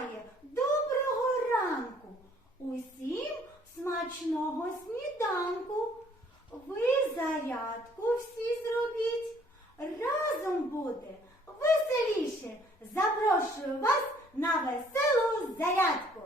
бажає доброго ранку, усім смачного сніданку. Ви зарядку всі зробіть. Разом буде веселіше. Запрошую вас на веселу зарядку.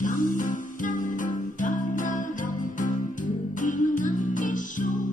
Там, там, там, там, там, там, там, там, там,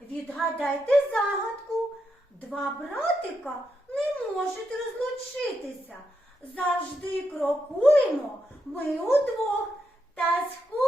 Відгадайте загадку. Два братика не можуть розлучитися. Завжди крокуємо ми удвох та схожі.